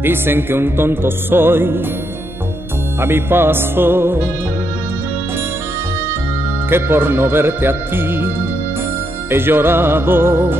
Dicen que un tonto soy a mi paso, que por no verte a ti he llorado.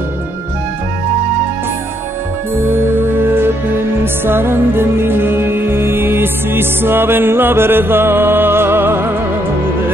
¿Qué pensarán de mí si saben la verdad?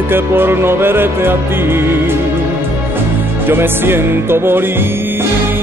Que por no verte a ti yo me siento morir.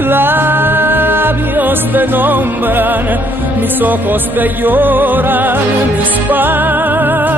Labios te nombran, mis ojos te lloran, mis pasos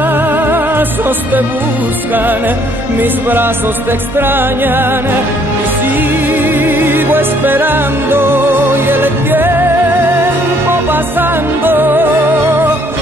te buscan, mis brazos te extrañan, y sigo esperando y el tiempo pasando,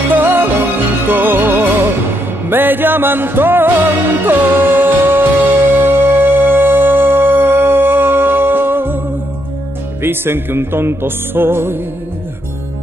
tonto, me llaman tonto. Dicen que un tonto soy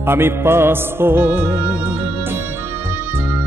a mi paso,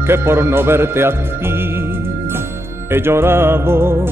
que por no verte a ti he llorado.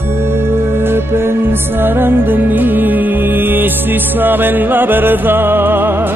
¿Qué pensarán de mí si saben la verdad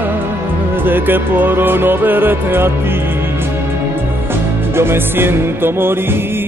de que por no verte a ti yo me siento morir?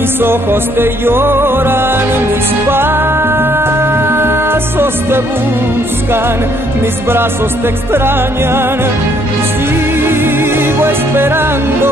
Mis ojos te lloran, mis pasos te buscan, mis brazos te extrañan. Sigo esperando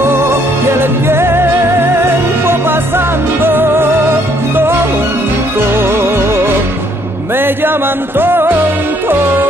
y el tiempo pasando, tonto, me llaman tonto.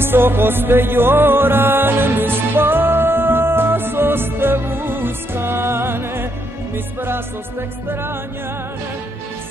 Mis ojos te lloran, mis pasos te buscan, mis brazos te extrañan.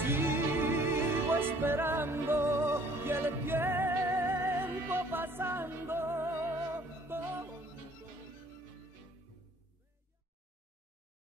Sigo esperando